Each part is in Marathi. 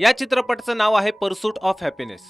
या चित्रपटाचं नाव आहे परसूट ऑफ हॅपीनेस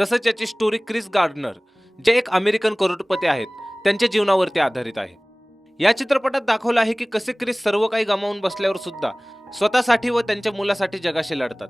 तसंच याची स्टोरी क्रिस गार्डनर जे एक अमेरिकन करोडपती आहेत त्यांच्या जीवनावरती आधारित आहे. या चित्रपटात दाखवलं आहे की कसे क्रिस सर्व काही गमावून बसल्यावर सुद्धा स्वतःसाठी व त्यांच्या मुलासाठी जगाशी लढतात.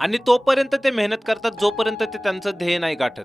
आणि तोपर्यंत ते मेहनत करतात जोपर्यंत ते त्यांचं ध्येय नाही गाठत.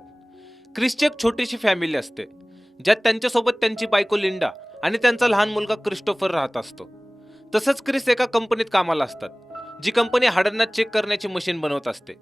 क्रिसची एक छोटीशी फॅमिली असते ज्यात त्यांच्यासोबत त्यांची बायको लिंडा आणि त्यांचा लहान मुलगा क्रिस्टोफर राहत असतो. तसंच क्रिस एका कंपनीत कामाला असतात. जी कंपनी हाडांना चेक करण्याची मशीन बनवत असते.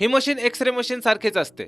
ही मशीन एक्स रे मशीन सारखीच असते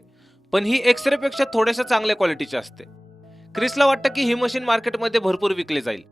पण ही एक्स रेपेक्षा थोड्याशा चांगल्या क्वालिटीची असते. क्रिसला वाटतं की ही मशीन मार्केटमध्ये भरपूर विकली जाईल.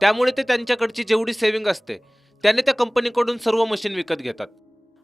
त्यामुळे ते त्यांच्याकडची जेवढी सेव्हिंग असते त्याने त्या कंपनीकडून सर्व मशीन विकत घेतात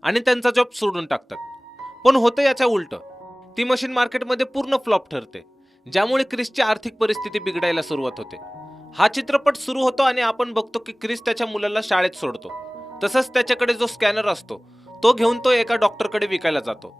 आणि त्यांचा जॉब सोडून टाकतात. पण होतं याच्या उलट. ती मशीन मार्केटमध्ये पूर्ण फ्लॉप ठरते ज्यामुळे क्रिसची आर्थिक परिस्थिती बिघडायला सुरुवात होते. हा चित्रपट सुरू होतो आणि आपण बघतो की क्रिस त्याच्या मुलाला शाळेत सोडतो. तसंच त्याच्याकडे जो स्कॅनर असतो तो घेऊन तो एका डॉक्टरकडे विकायला जातो.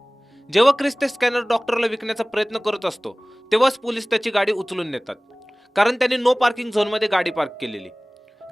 जेव्हा क्रिस ते स्कॅनर डॉक्टरला विकण्याचा प्रयत्न करत असतो तेव्हाच पोलीस त्याची गाडी उचलून नेतात. कारण त्यांनी नो पार्किंग झोनमध्ये गाडी पार्क केलेली.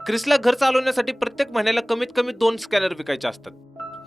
क्रिसला घर चालवण्यासाठी प्रत्येक महिन्याला कमीत कमी दोन स्कॅनर विकायचे असतात.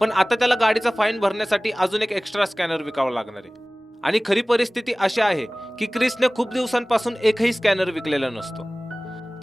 पण आता त्याला गाडीचा फाईन भरण्यासाठी अजून एक एक्स्ट्रा स्कॅनर विकावा लागणार आहे. आणि खरी परिस्थिती अशी आहे की क्रिसने खूप दिवसांपासून एकही स्कॅनर विकलेला नसतो.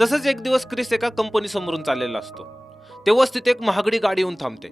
तसंच एक दिवस क्रिस एका कंपनी समोरून चाललेला असतो. तेव्हाच तिथे एक महागडी गाडी येऊन थांबते.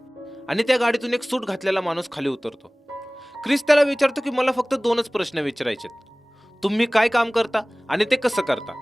आणि त्या गाडीतून एक सूट घातलेला माणूस खाली उतरतो. क्रिस त्याला विचारतो की मला फक्त दोनच प्रश्न विचारायचे तुम्ही काय काम करता आणि ते कसं करता?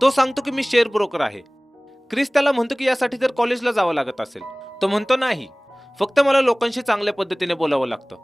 तो सांगतो की मी शेअर ब्रोकर आहे. क्रिस त्याला म्हणतो की यासाठी जर कॉलेजला जावं लागत असेल. तो म्हणतो नाही. फक्त मला लोकांशी चांगल्या पद्धतीने बोलावं लागतं.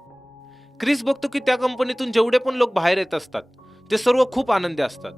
क्रिस बघतो की त्या कंपनीतून जेवढे पण लोक बाहेर येत असतात ते सर्व खूप आनंदी असतात.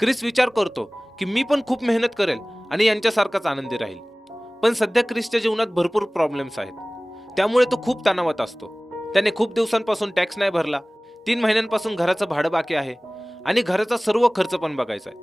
क्रिस विचार करतो की मी पण खूप मेहनत करेल आणि यांच्यासारखाच आनंदी राहील. पण सध्या क्रिसच्या जीवनात भरपूर प्रॉब्लेम्स आहेत. त्यामुळे तो खूप तणावात असतो. त्याने खूप दिवसांपासून टॅक्स नाही भरला. तीन महिन्यांपासून घराचं भाडं बाकी आहे आणि घराचा सर्व खर्च पण बघायचा आहे.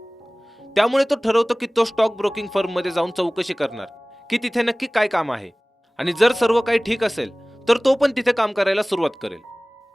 त्यामुळे तो ठरवतो की तो स्टॉक ब्रोकिंग फर्ममध्ये जाऊन चौकशी करणार की तिथे नक्की काय काम आहे. आणि जर सर्व काही ठीक असेल तर तो पण तिथे काम करायला सुरुवात करेल.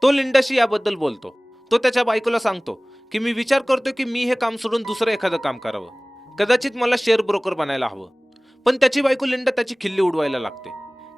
तो लिंडाशी याबद्दल बोलतो. तो त्याच्या बायकोला सांगतो की मी विचार करतो की मी हे काम सोडून दुसरं एखादं काम करावं. कदाचित मला शेअर ब्रोकर बनायला हवं. पण त्याची बायको लिंडा त्याची खिल्ली उडवायला लागते.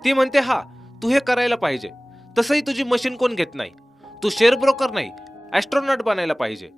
ती म्हणते हा तू हे करायला पाहिजे. तसंही तुझी मशीन कोण घेत नाही. तू शेअर ब्रोकर नाही ॲस्ट्रॉनॉट बनायला पाहिजे.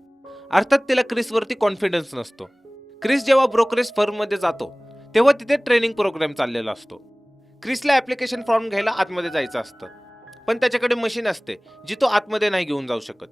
अर्थात तिला क्रिसवरती कॉन्फिडन्स नसतो. क्रिस जेव्हा ब्रोकरेज फर्ममध्ये जातो तेव्हा तिथे ट्रेनिंग प्रोग्राम चाललेला असतो. क्रिसला ॲप्लिकेशन फॉर्म घ्यायला आतमध्ये जायचं असतं. पण त्याच्याकडे मशीन असते जी तो आतमध्ये नाही घेऊन जाऊ शकत.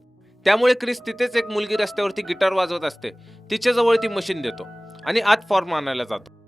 त्यामुळे क्रिस तिथेच एक मुलगी रस्त्यावरती गिटार वाजवत असते. तिच्याजवळ ती मशीन देतो आणि आत फॉर्म आणायला जातो.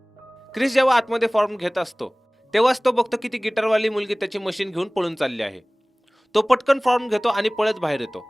क्रिस जेव्हा आतमध्ये फॉर्म घेत असतो तेव्हाच तो बघतो की ती गिटारवाली मुलगी त्याची मशीन घेऊन पळून चालली आहे. तो पटकन फॉर्म घेतो आणि पळत बाहेर येतो.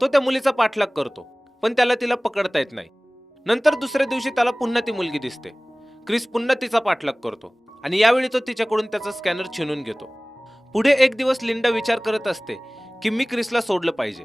तो त्या मुलीचा पाठलाग करतो पण त्याला तिला पकडता येत नाही. नंतर दुसऱ्या दिवशी त्याला पुन्हा ती मुलगी दिसते. क्रिस पुन्हा तिचा पाठलाग करतो आणि यावेळी तो तिच्याकडून त्याचा स्कॅनर छिनून घेतो. पुढे एक दिवस लिंडा विचार करत असते की मी क्रिसला सोडलं पाहिजे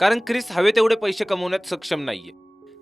कारण क्रिस हवे तेवढे पैसे कमवण्यात सक्षम नाहीये.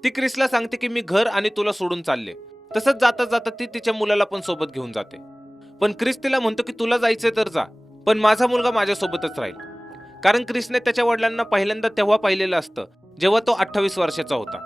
ती क्रिसला सांगते की मी घर आणि तुला सोडून चालले. तसंच जाता जाता ती तिच्या मुलाला पण सोबत घेऊन जाते. पण क्रिस तिला म्हणतो की तुला जायचंय तर जा. पण माझा मुलगा माझ्यासोबतच राहील. कारण क्रिसने त्याच्या वडिलांना पहिल्यांदा तेव्हा पाहिलेलं असतं जेव्हा तो अठ्ठावीस वर्षाचा होता.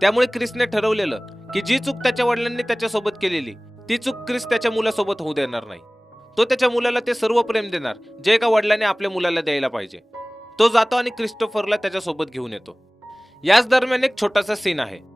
त्यामुळे क्रिसने ठरवलेलं की जी चूक त्याच्या वडिलांनी त्याच्यासोबत केलेली ती चूक क्रिस त्याच्या मुलासोबत होऊ देणार नाही. तो त्याच्या मुलाला ते सर्व प्रेम देणार जे एका वडिलाने आपल्या मुलाला द्यायला पाहिजे. तो जातो आणि क्रिस्टोफरला त्याच्यासोबत घेऊन येतो. याच दरम्यान एक छोटासा सीन आहे.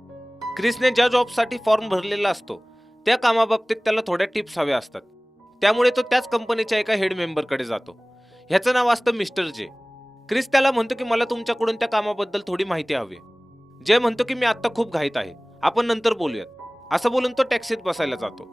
क्रिसने ज्या जॉबसाठी फॉर्म भरलेला असतो त्या कामाबाबतीत त्याला थोड्या टिप्स हव्या असतात. त्यामुळे तो त्याच कंपनीच्या एका हेड मेंबरकडे जातो. ह्याचं नाव असतं मिस्टर जे. क्रिस त्याला म्हणतो की मला तुमच्याकडून त्या कामाबद्दल थोडी माहिती हवी आहे. जे म्हणतो की मी आत्ता खूप घाईत आहे. आपण नंतर बोलूयात. असं बोलून तो टॅक्सीत बसायला जातो.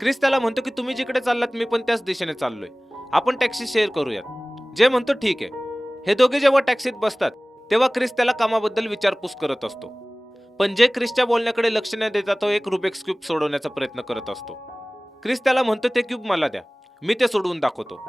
क्रिस त्याला म्हणतो की तुम्ही जिकडे चाललात मी पण त्याच दिशेने चाललोय. आपण टॅक्सी शेअर करूयात. जे म्हणतो ठीक आहे. हे दोघे जेव्हा टॅक्सीत बसतात तेव्हा क्रिस त्याला कामाबद्दल विचारपूस करत असतो. पण जे क्रिसच्या बोलण्याकडे लक्ष न देता तो एक रुबेक्स क्यूब सोडवण्याचा प्रयत्न करत असतो. क्रिस त्याला म्हणतो ते क्यूब मला द्या. मी ते सोडवून दाखवतो.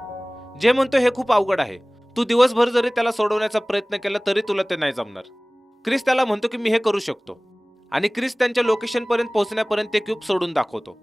जे म्हणतो हे खूप अवघड आहे. तू दिवसभर जरी त्याला सोडवण्याचा प्रयत्न केला तरी तुला ते नाही जमणार. क्रिस त्याला म्हणतो की मी हे करू शकतो. आणि क्रिस त्यांच्या लोकेशनपर्यंत पोहोचण्यापर्यंत ते क्यूब सोडून दाखवतो.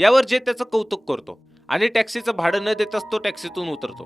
यावर जे त्याचं कौतुक करतो आणि टॅक्सीचं भाडं न देताच तो टॅक्सीतून उतरतो.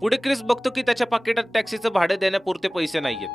पुढे क्रिस बघतो की त्याच्या पाकिटात टॅक्सीचं भाडं देण्यापुरते पैसे नाहीयेत.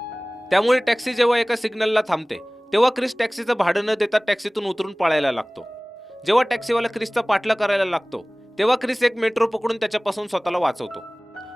त्यामुळे टॅक्सी जेव्हा एका सिग्नलला थांबते तेव्हा क्रिस टॅक्सीचं भाडं न देता टॅक्सीतून उतरून पळायला लागतो. जेव्हा टॅक्सीवाला क्रिसचा पाठला करायला लागतो तेव्हा क्रिस एक मेट्रो पकडून त्याच्यापासून स्वतःला वाचवतो.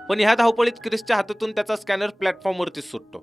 पण ह्या धावपळीत क्रिसच्या हातातून त्याचा स्कॅनर प्लॅटफॉर्मवरतीच सुटतो.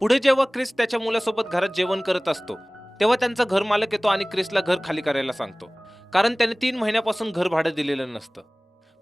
पुढे जेव्हा क्रिस त्याच्या मुलासोबत घरात जेवण करत असतो तेव्हा त्यांचा घर मालक येतो आणि क्रिसला घर खाली करायला सांगतो. कारण त्याने तीन महिन्यापासून घर भाडं दिलेलं नसतं.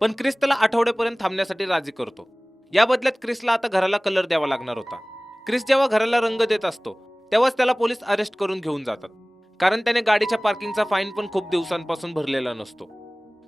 पण क्रिस त्याला आठवड्यापर्यंत थांबण्यासाठी राजी करतो. या बदल्यात क्रिसला आता घराला कलर द्यावा लागणार होता. क्रिस जेव्हा घराला रंग देत असतो तेव्हाच त्याला पोलीस अरेस्ट करून घेऊन जातात. कारण त्याने गाडीच्या पार्किंगचा फाईन पण खूप दिवसांपासून भरलेला नसतो.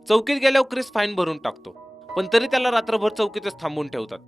चौकीत गेल्यावर क्रिस फाईन भरून टाकतो. पण तरी त्याला रात्रभर चौकीतच थांबून ठेवतात.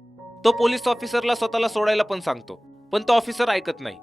तो पोलीस ऑफिसरला स्वतःला सोडायला पण सांगतो. पण तो ऑफिसर ऐकत नाही.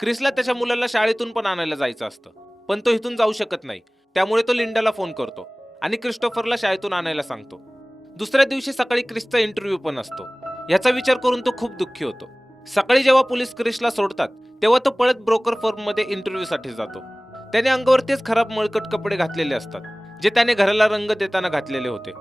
क्रिसला त्याच्या मुलाला शाळेतून पण आणायला जायचं असतं. पण तो इथून जाऊ शकत नाही. त्यामुळे तो लिंडाला फोन करतो आणि क्रिस्टोफरला शाळेतून आणायला सांगतो. दुसऱ्या दिवशी सकाळी क्रिसचा इंटरव्ह्यू पण असतो. याचा विचार करून तो खूप दुःखी होतो. सकाळी जेव्हा पोलीस क्रिसला सोडतात तेव्हा तो पळत ब्रोकर फर्ममध्ये इंटरव्ह्यूसाठी जातो. त्याने अंगावर तेच खराब मळकट कपडे घातलेले असतात जे त्याने घराला रंग देताना घातलेले होते.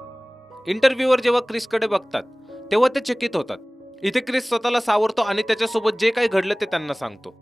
इंटरव्ह्यूवर जेव्हा क्रिसकडे बघतात तेव्हा ते चकित होतात. इथे क्रिस स्वतःला सावरतो आणि त्याच्यासोबत जे काही घडलं ते त्यांना सांगतो.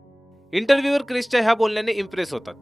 इंटरव्ह्यूवर क्रिसच्या ह्या बोलण्याने इम्प्रेस होतात.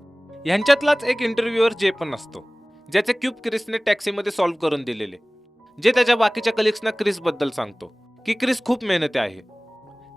ह्यांच्यातलाच एक इंटरव्ह्यूवर जे पण असतो ज्याचे क्यूब क्रिसने टॅक्सीमध्ये सॉल्व्ह करून दिलेले. जे त्याच्या बाकीच्या कलिग्सना क्रिसबद्दल सांगतो की क्रिस खूप मेहनती आहे.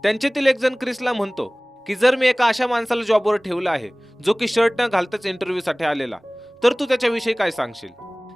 त्यांच्यातील एक जण क्रिसला म्हणतो की जर मी एका अशा माणसाला जॉबवर ठेवला आहे जो की शर्ट न घालताच इंटरव्ह्यूसाठी आलेला तर तू त्याच्याविषयी काय सांगशील?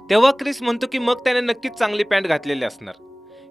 तेव्हा क्रिस म्हणतो की मग त्याने नक्कीच चांगली पॅन्ट घातलेली असणार.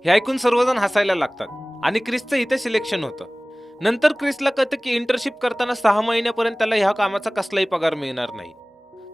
हे ऐकून सर्वजण हसायला लागतात आणि क्रिसचं इथे सिलेक्शन होतं. नंतर क्रिसला कळतं की इंटर्नशिप करताना सहा महिन्यापर्यंत त्याला ह्या कामाचा कसलाही पगार मिळणार नाही.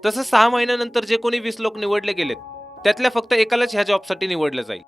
तसं सहा महिन्यानंतर जे कोणी वीस लोक निवडले गेलेत त्यातल्या फक्त एकालाच ह्या जॉबसाठी निवडलं जाईल.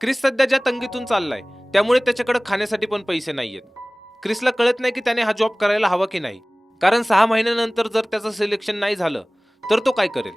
क्रिस सध्या ज्या तंगीतून चाललाय त्यामुळे त्याच्याकडे खाण्यासाठी पण पैसे नाहीयेत. क्रिसला कळत नाही की त्याने हा जॉब करायला हवा की नाही. कारण सहा महिन्यानंतर जर त्याचं सिलेक्शन नाही झालं तर तो काय करेल?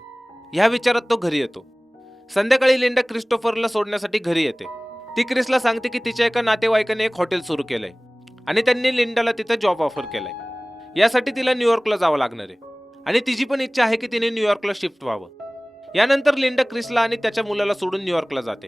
ह्या विचारात तो घरी येतो. संध्याकाळी लिंडा क्रिस्टोफरला सोडण्यासाठी घरी येते. ती क्रिसला सांगते की तिच्या एका नातेवाईकाने एक हॉटेल सुरू केलंय आणि त्यांनी लिंडाला तिथं जॉब ऑफर केलाय. यासाठी तिला न्यूयॉर्कला जावं लागणार आहे. आणि तिची पण इच्छा आहे की तिने न्यूयॉर्कला शिफ्ट व्हावं. यानंतर लिंडा क्रिसला आणि त्याच्या मुलाला सोडून न्यूयॉर्कला जाते.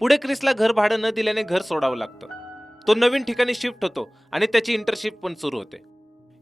पुढे क्रिसला घर भाडं न दिल्याने घर सोडावं लागतं. तो नवीन ठिकाणी शिफ्ट होतो आणि त्याची इंटर्नशिप पण सुरू होते.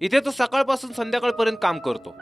इथे तो सकाळपासून संध्याकाळपर्यंत काम करतो.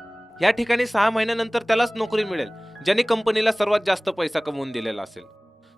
या ठिकाणी सहा महिन्यानंतर त्यालाच नोकरी मिळेल ज्याने कंपनीला सर्वात जास्त पैसा कमवून दिलेला असेल.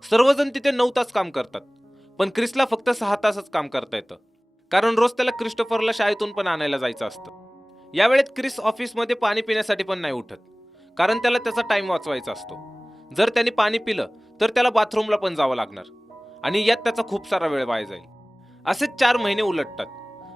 सर्वजण तिथे नऊ तास काम करतात पण क्रिसला फक्त सहा तासच काम करता येतं. कारण रोज त्याला क्रिस्टोफरला शाळेतून पण आणायला जायचं असतं. यावेळेत क्रिस ऑफिसमध्ये पाणी पिण्यासाठी पण नाही उठत कारण त्याला त्याचा टाइम वाचवायचा असतो. जर त्याने पाणी पिलं तर त्याला बाथरूमला पण जावं लागणार. आणि यात त्याचा खूप सारा वेळ वाया जाईल. असेच चार महिने उलटतात.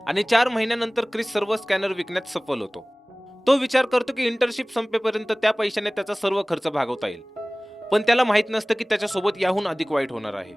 आणि चार महिन्यानंतर क्रिस सर्व स्कॅनर विकण्यात सफल होतो. तो विचार करतो की इंटर्नशिप संपेपर्यंत त्या पैशाने त्याचा सर्व खर्च भागवता येईल. पण त्याला माहीत नसतं की त्याच्यासोबत याहून अधिक वाईट होणार आहे.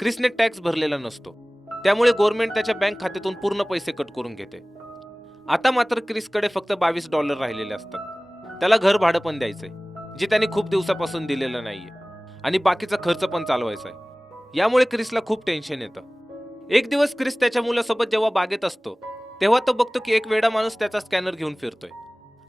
क्रिसने टॅक्स भरलेला नसतो. त्यामुळे गव्हर्नमेंट त्याच्या बँक खात्यातून पूर्ण पैसे कट करून घेते. आता मात्र क्रिसकडे फक्त बावीस डॉलर राहिलेले असतात. त्याला घर भाडं पण द्यायचंय जे त्याने खूप दिवसापासून दिलेलं नाहीये. आणि बाकीचा खर्च पण चालवायचा आहे यामुळे क्रिसला खूप टेन्शन येतं. एक दिवस क्रिस त्याच्या मुलासोबत जेव्हा बागेत असतो तेव्हा तो बघतो की एक वेडा माणूस त्याचा स्कॅनर घेऊन फिरतोय.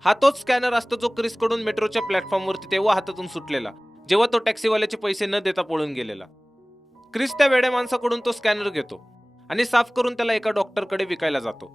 हा तोच स्कॅनर असतो जो क्रिसकडून मेट्रोच्या प्लॅटफॉर्मवरती तेव्हा हातातून सुटलेला जेव्हा तो टॅक्सीवाल्याचे पैसे न देता पळून गेलेला. क्रिस त्या वेड्या माणसाकडून तो स्कॅनर घेतो आणि साफ करून त्याला एका डॉक्टरकडे विकायला जातो.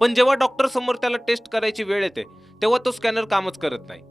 पण जेव्हा डॉक्टर समोर त्याला टेस्ट करायची वेळ येते तेव्हा तो स्कॅनर कामच करत नाही.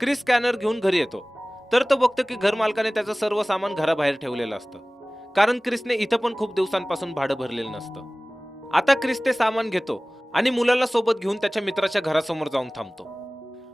क्रिस स्कॅनर घेऊन घरी येतो. तर तो बघतो की घर मालकाने त्याचं सर्व सामान घराबाहेर ठेवलेलं असतं. कारण क्रिसने इथं पण खूप दिवसांपासून भाडं भरलेलं नसतं. आता क्रिस ते सामान घेतो आणि मुलाला सोबत घेऊन त्याच्या मित्राच्या घरासमोर जाऊन थांबतो.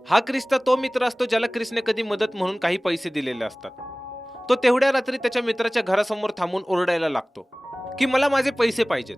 हा क्रिसचा तो मित्र असतो ज्याला क्रिसने कधी मदत म्हणून काही पैसे दिलेले असतात. तो तेवढ्या रात्री त्याच्या मित्राच्या घरासमोर थांबून ओरडायला लागतो की मला माझे पैसे पाहिजेत.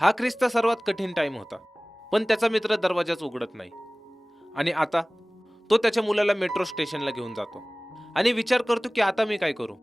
हा क्रिसचा सर्वात कठीण टाईम होता पण त्याचा मित्र दरवाजाच उघडत नाही. आणि आता तो त्याच्या मुलाला मेट्रो स्टेशनला घेऊन जातो आणि विचार करतो की आता मी काय करू?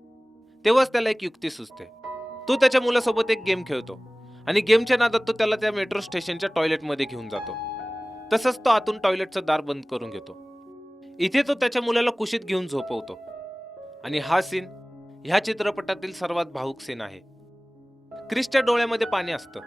तेव्हाच त्याला एक युक्ती सुचते. तो त्याच्या मुलासोबत एक गेम खेळतो आणि गेमच्या नादात तो त्याला त्या मेट्रो स्टेशनच्या टॉयलेटमध्ये घेऊन जातो. तसंच तो आतून टॉयलेटचं दार बंद करून घेतो. इथे तो त्याच्या मुलाला कुशीत घेऊन झोपवतो. आणि हा सीन ह्या चित्रपटातील सर्वात भावुक सीन आहे. क्रिसच्या डोळ्यामध्ये पाणी असतं.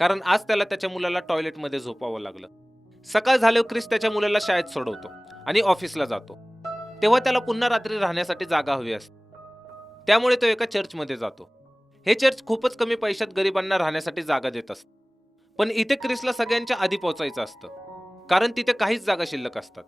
कारण आज त्याला त्याच्या मुलाला टॉयलेटमध्ये झोपावं लागलं. सकाळ झाल्यावर क्रिस त्याच्या मुलाला शाळेत सोडवतो आणि ऑफिसला जातो. तेव्हा त्याला पुन्हा रात्री राहण्यासाठी जागा हवी असते. त्यामुळे तो एका चर्चमध्ये जातो. हे चर्च खूपच कमी पैशात गरिबांना राहण्यासाठी जागा देत असतं. पण इथे क्रिसला सगळ्यांच्या आधी पोहोचायचं असतं. कारण तिथे काहीच जागा शिल्लक असतात.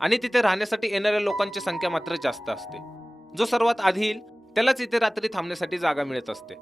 आणि तिथे राहण्यासाठी येणाऱ्या लोकांची संख्या मात्र जास्त असते. जो सर्वात आधी येईल त्यालाच इथे रात्री थांबण्यासाठी जागा मिळत असते.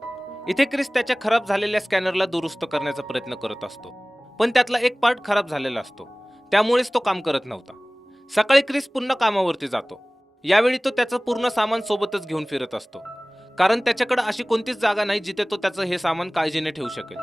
इथे क्रिस त्याच्या खराब झालेल्या स्कॅनरला दुरुस्त करण्याचा प्रयत्न करत असतो. पण त्यातला एक पार्ट खराब झालेला असतो. त्यामुळेच तो काम करत नव्हता. सकाळी क्रिस पुन्हा कामावरती जातो. यावेळी तो त्याचं पूर्ण सामान सोबतच घेऊन फिरत असतो. कारण त्याच्याकडे अशी कोणतीच जागा नाही जिथे तो त्याचं हे सामान काळजीने ठेवू शकेल.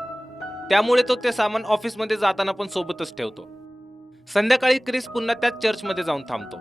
त्यामुळे तो ते सामान ऑफिसमध्ये जाताना पण सोबतच ठेवतो. संध्याकाळी क्रिस पुन्हा त्याच चर्चमध्ये जाऊन थांबतो.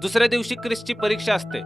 दुसऱ्या दिवशी क्रिसची परीक्षा असते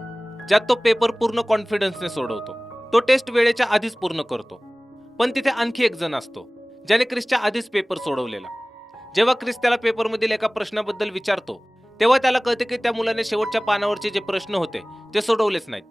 ज्यात तो पेपर पूर्ण कॉन्फिडन्सने सोडवतो. तो टेस्ट वेळेच्या आधीच पूर्ण करतो. पण तिथे आणखी एक जण असतो ज्याने क्रिसच्या आधीच पेपर सोडवलेला. जेव्हा क्रिस त्याला पेपरमधील एका प्रश्नाबद्दल विचारतो तेव्हा त्याला कळते की त्या मुलाने शेवटच्या पानावरचे जे प्रश्न होते ते सोडवलेच नाहीत.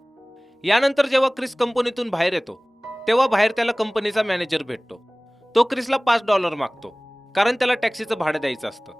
यानंतर जेव्हा क्रिस कंपनीतून बाहेर येतो तेव्हा बाहेर त्याला कंपनीचा मॅनेजर भेटतो. तो क्रिसला पाच डॉलर मागतो कारण त्याला टॅक्सीचं भाडं द्यायचं असतं.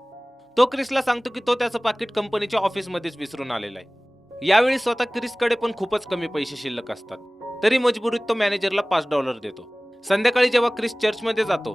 तो क्रिसला सांगतो की तो त्याचं पाकिट कंपनीच्या ऑफिसमध्येच विसरून आलेला आहे. यावेळी स्वतः क्रिसकडे पण खूपच कमी पैसे शिल्लक असतात. तरी मजबुरीत तो मॅनेजरला पाच डॉलर देतो. संध्याकाळी जेव्हा क्रिस चर्चमध्ये जातो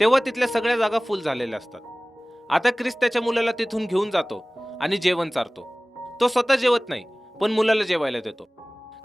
तेव्हा तिथल्या सगळ्या जागा फुल झालेल्या असतात. आता क्रिस त्याच्या मुलाला तिथून घेऊन जातो. आणि जेवण चारतो. तो स्वतः जेवत नाही पण मुलाला जेवायला देतो.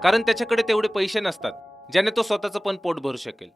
कारण त्याच्याकडे तेवढे पैसे नसतात ज्याने तो स्वतःचं पण पोट भरू शकेल.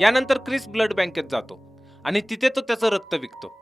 यानंतर क्रिस ब्लड बँकेत जातो आणि तिथे तो त्याचं रक्त विकतो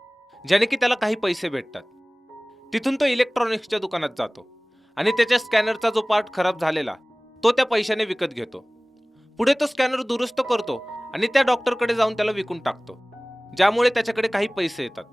ज्याने की त्याला काही पैसे भेटतात. तिथून तो इलेक्ट्रॉनिक्सच्या दुकानात जातो आणि त्याच्या स्कॅनरचा जो पार्ट खराब झालेला तो त्या पैशाने विकत घेतो. पुढे तो स्कॅनर दुरुस्त करतो आणि त्या डॉक्टरकडे जाऊन त्याला विकून टाकतो ज्यामुळे त्याच्याकडे काही पैसे येतात.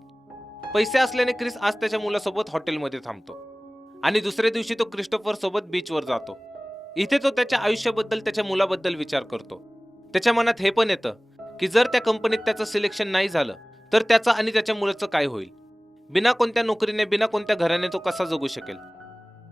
पैसे असल्याने क्रिस आज त्याच्या मुलासोबत हॉटेलमध्ये थांबतो. आणि दुसऱ्या दिवशी तो क्रिस्टोफर सोबत बीचवर जातो. इथे तो त्याच्या आयुष्याबद्दल त्याच्या मुलाबद्दल विचार करतो. त्याच्या मनात हे पण येतं की जर त्या कंपनीत त्याचं सिलेक्शन नाही झालं तर त्याचं आणि त्याच्या मुलाचं काय होईल? बिना कोणत्या नोकरीने बिना कोणत्या घराने तो कसा जगू शकेल?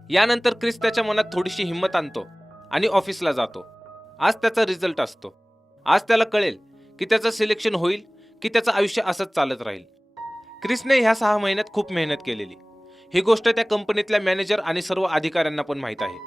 यानंतर क्रिस त्याच्या मनात थोडीशी हिंमत आणतो आणि ऑफिसला जातो. आज त्याचा रिझल्ट असतो. आज त्याला कळेल की त्याचं सिलेक्शन होईल की त्याचं आयुष्य असंच चालत राहील. क्रिसने ह्या सहा महिन्यात खूप मेहनत केलेली. ही गोष्ट त्या कंपनीतल्या मॅनेजर आणि सर्व अधिकाऱ्यांना पण माहीत आहे.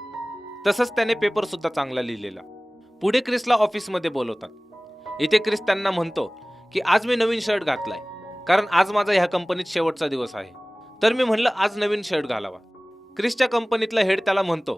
तसंच त्याने पेपर सुद्धा चांगला लिहिलेला. पुढे क्रिसला ऑफिसमध्ये बोलवतात. इथे क्रिस त्यांना म्हणतो की आज मी नवीन शर्ट घातलाय. कारण आज माझा ह्या कंपनीत शेवटचा दिवस आहे. तर मी म्हणलं आज नवीन शर्ट घालावा. क्रिसच्या कंपनीतला हेड त्याला म्हणतो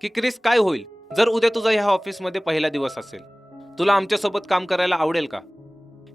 की क्रिस काय होईल? जर उद्या तुझा ह्या ऑफिसमध्ये पहिला दिवस असेल तुला आमच्यासोबत काम करायला आवडेल का?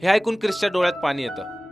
हे ऐकून क्रिसच्या डोळ्यात पाणी येतं.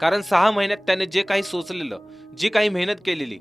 कारण सहा महिन्यात त्याने जे काही सोचलेलं जी काही मेहनत केलेली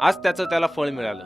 आज त्याचं त्याला फळ मिळालं.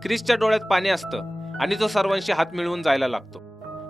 क्रिसच्या डोळ्यात पाणी असतं आणि तो सर्वांशी हात मिळवून जायला लागतो.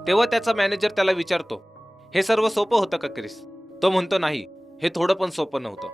तेव्हा त्याचा मॅनेजर त्याला विचारतो हे सर्व सोपं होतं का क्रिस? तो म्हणतो नाही हे थोडं पण सोपं नव्हतं.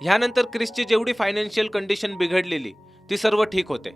ह्यानंतर क्रिसची जेवढी फायनान्शियल कंडिशन बिघडलेली ती सर्व ठीक होते.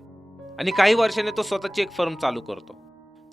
आणि काही वर्षाने तो स्वतःची एक फर्म चालू करतो.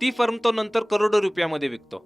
ती फर्म तो नंतर करोडो रुपयामध्ये विकतो.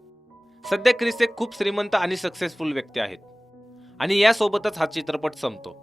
सध्या क्रिस एक खूप श्रीमंत आणि सक्सेसफुल व्यक्ती आहेत. आणि यासोबतच हा चित्रपट संपतो.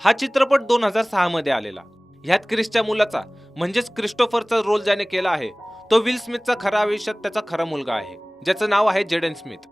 हा चित्रपट दोन हजार सहामध्ये आलेला. ह्यात क्रिसच्या मुलाचा म्हणजेच क्रिस्टोफरचा रोल ज्याने केला आहे तो विल स्मिथचा खरा आयुष्यात त्याचा खरा मुलगा आहे ज्याचं नाव आहे जेडन स्मिथ.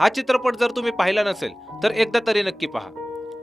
हा चित्रपट जर तुम्ही पाहिला नसेल तर एकदा तरी नक्की पहा.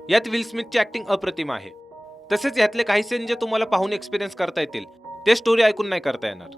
यात विल स्मिथची ऍक्टिंग अप्रतिम आहे. तसेच यातले काही सीन जे तुम्हाला पाहून एक्सपिरियन्स करता येतील ते स्टोरी ऐकून नाही करता येणार.